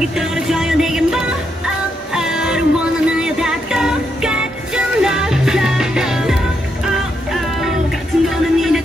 여기 떨어져요. 내게 뭐 어, 어, 나를 원하나요 다 똑같은 널 어, 같은 거는 이제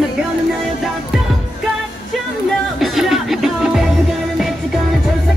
나 변하나요 다 똑같은 너 내가 가는 내 뜨거운 천사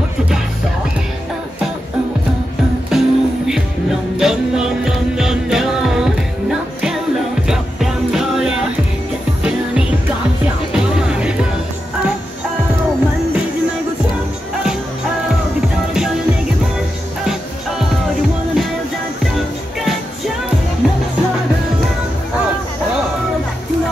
What you got?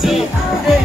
T-O-A